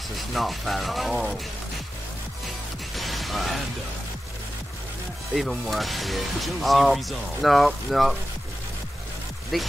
that's just not fair at all. Uh, even worse for you. Oh no, no. The-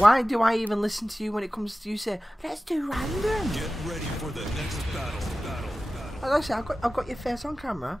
Why do I even listen to you when it comes to you say, let's do random? Get ready for the next battle. Battle. Battle. Like I say, I've got, I've got your face on camera.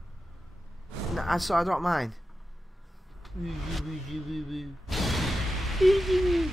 No, I- so I don't mind.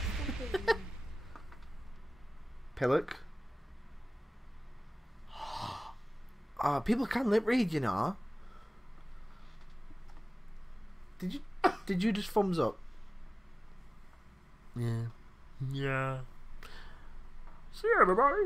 Pillock. Oh, people can lip read, you know. Did you did you just thumbs up? Yeah. Yeah. See everybody,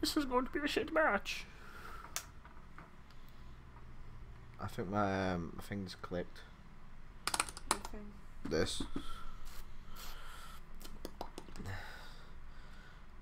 this is going to be a shit match. I think my um, thing's clicked. This.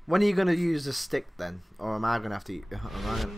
When are you gonna use the stick then, or am I gonna have to? I, gonna,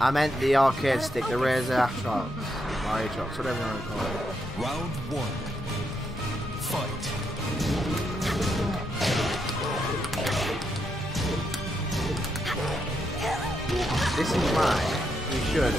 I meant the arcade stick, the Razer Atrox, Mario Trox, whatever you want to call it. Round one. Fight. This is mine. You should.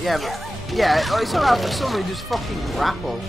Yeah, but yeah, oh, it's alright for someone who just fucking grapple.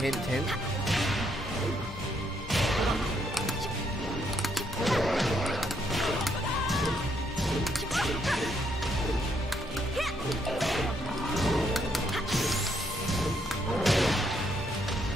Hint, hint.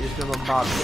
You're gonna me.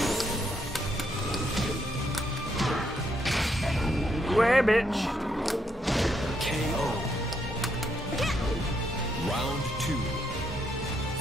Way bitch. KO. Round two.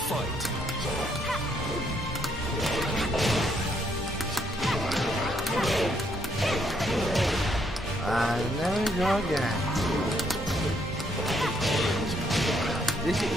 Fight.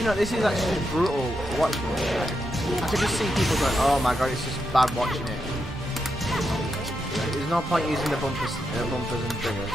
You know, this is actually brutal watching it. I could just see people going, oh my god, it's just bad watching it. There's no point using the bumpers, uh, bumpers and triggers.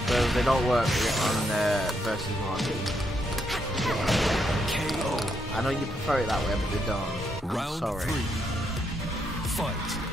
Because they don't work on uh, versus one. KO. I know you prefer it that way, but they don't. I'm Round sorry. three. Fight.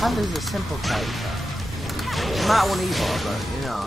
Panda's a simple character. She might want evil, but you know.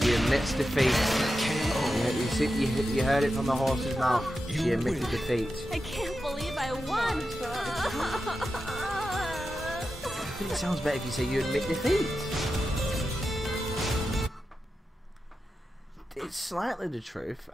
She admits defeat. You, you, see, you, you heard it from the horse's mouth. She admitted defeat. I can't believe I won. I think it sounds better if you say you admit defeat. It's slightly the truth.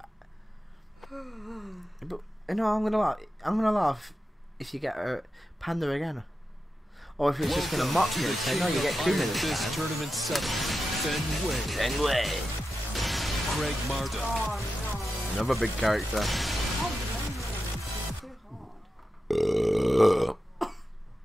But you know, I'm gonna laugh. I'm gonna laugh if you get a panda again, or if it's just gonna mock to you the and say, King "No, you of get two Iron minutes." Time." Tournament 7. Feng Wei. Anyway, Craig Marduk. another big character.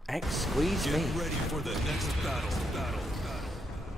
X squeeze Get me. ready for the next battle. Battle.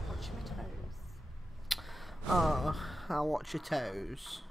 Watch my toes. Oh, I'll watch your toes.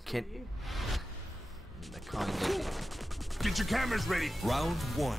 Can I can't Get your cameras ready. Round one.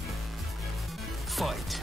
Fight.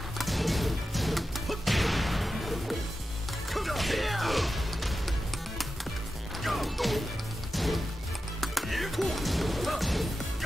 I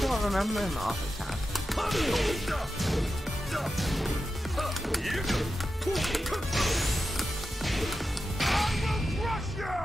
don't remember him off the top.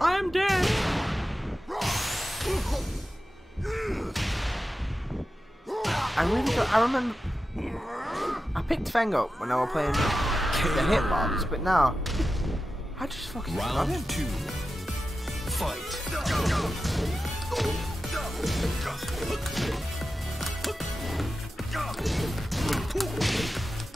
I'm dead. I really I remember I picked Feng up when I was playing the hitbox, but now I just fucking forgot him. Round two. Fight.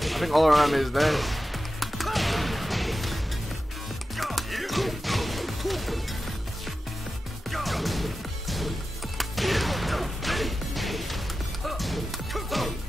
I think all I remember is this. KO.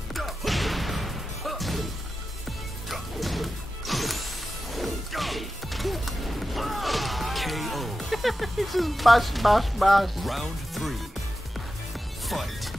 It's just bash, bash, bash. Round three. Fight.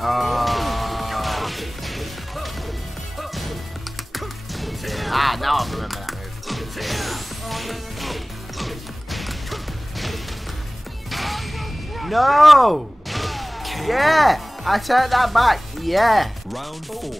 Ah. ah, now I No! Yeah! I take that back. Yeah! Round four.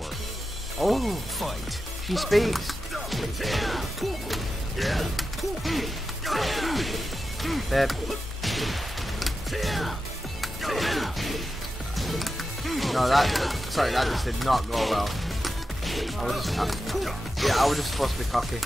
Oh, Fight. she speaks. Babe. No, that. Sorry, that just did not go well. I was just. I, yeah, I was just supposed to be cocky.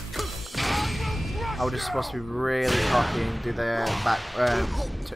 I was just supposed to be really cocky and do the back. Um,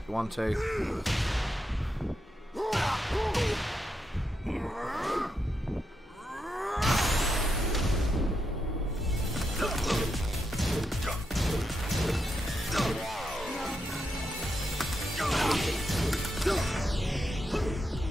one, two.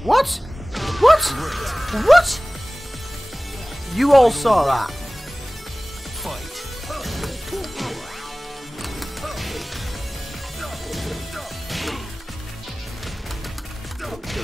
What? What? What? You all saw that?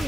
Oh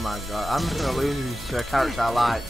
my god, I'm just gonna lose to a character I like.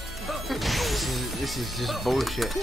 This is, this is just bullshit.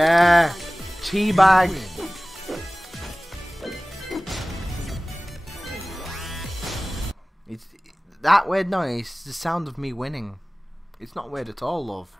Yeah! Teabag! It's that weird noise is the sound of me winning. It's not weird at all, love.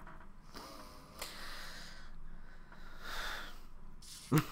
Welcome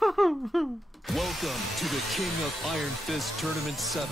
to the King of Iron Fist Tournament 7.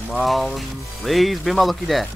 Come on, please be my lucky day.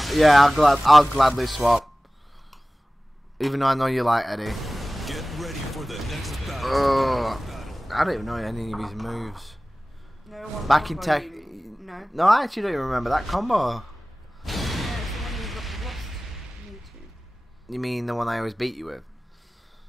Uh, yeah, I'll glad I'll gladly swap. Even though I know you like Eddie. Get ready for the next battle. Oh, I don't even know any of his moves. No one Back in tech. No. No, I actually don't even remember that combo. No, it's the one you got lost to. You mean the one I always beat you with?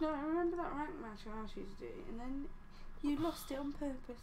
No, I remember that rank match I asked you to do, and then you lost it on purpose.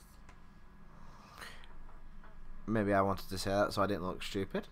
Maybe I wanted to say that so I didn't look stupid.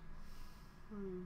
Hmm.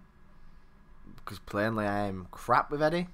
Because plainly I am crap with Eddie.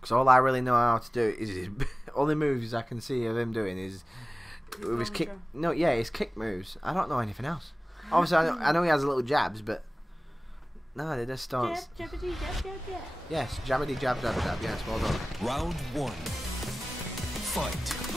Because all I really know how to do is his only moves I can see of him doing is with his kick. No, yeah, his kick moves. I don't know anything else. Obviously, I know, I know he has a little jabs, but no, they just don't. Jab, jabbity, jab, jab, jab. Yes, jabbity jab jab jab. Yes, well done. Round one. Fight.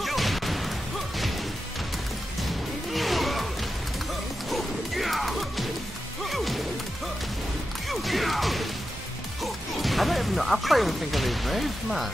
I don't even know. I can't even think of his moves, man.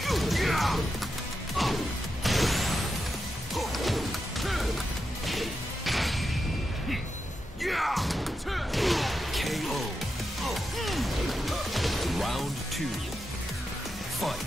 KO. Round two. Fight.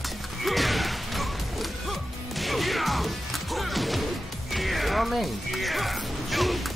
You know what I mean?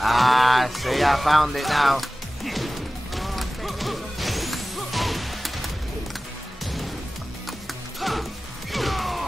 Ah, see, I found it now.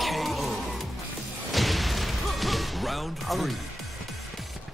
KO. Round three.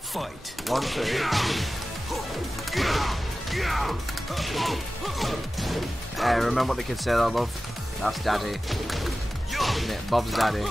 Fight. One, two. Hey, remember what the kids say I love? That's daddy. Bob's daddy.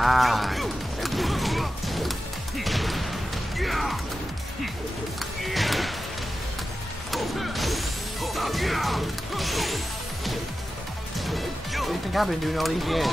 Ah. What do you think I've been doing all these years?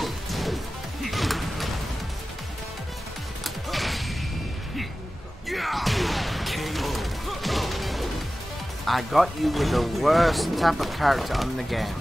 I got you with the worst type of character on the game.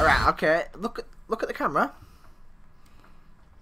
Alright, okay. Look at look at the camera.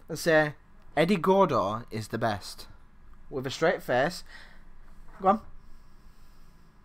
And say Eddie Gordo is the best. With a straight face. Go on.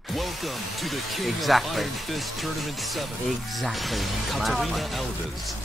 Welcome to the King Exactly. of Iron Fist Tournament 7. Exactly. Katarina My- Alves.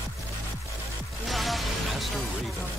Master Raven.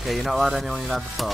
Okay, you're not allowed anyone you've had before.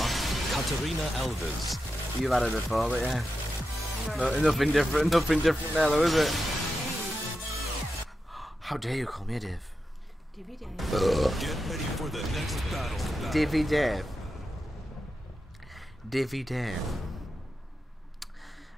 Katarina Alves. You've had it before, but yeah. No, nothing different, nothing different there though, is it? How dare you call me a div? DVD. Get ready for the next battle. Divvy Dave. Divvy Dave.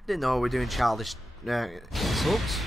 Didn't know we were doing childish uh, insults.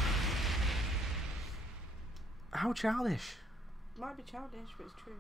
How childish? Might be childish, but it's true.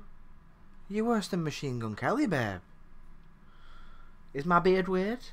You're worse than Machine Gun Kelly, babe. Is my beard weird? Do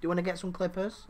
you want to get some clippers?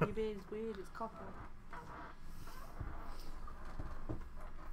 Your beard is weird, it's copper.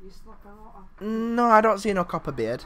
You slop a lot No, I don't see no copper beard.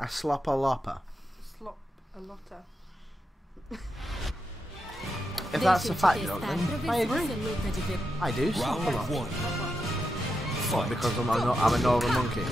I slop a lopper. slop a lotta. If that's a fact joke, then I agree. I do slop a lot. one. Fight. Because I'm a, no- I'm a northern monkey.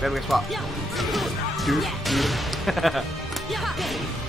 Baby, guess what? Do, do.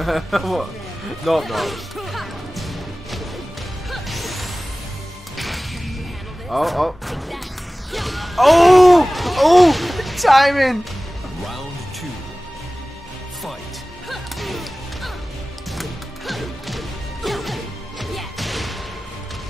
What? No, no. Oh, oh. Oh! Oh! Timing! Round two. Fight.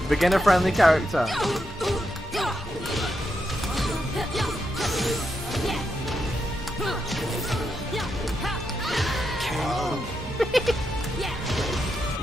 Beginner friendly character.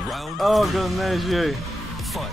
Round Oh, goodness, you. fight.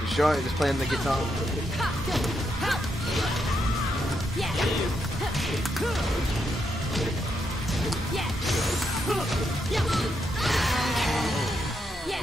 You sure? You're just playing the guitar.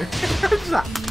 What's that?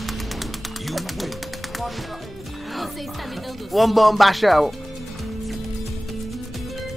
One button bash out.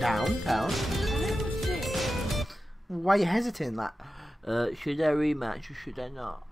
Down, down. Why are you hesitating? Like, uh, should I rematch or should I not?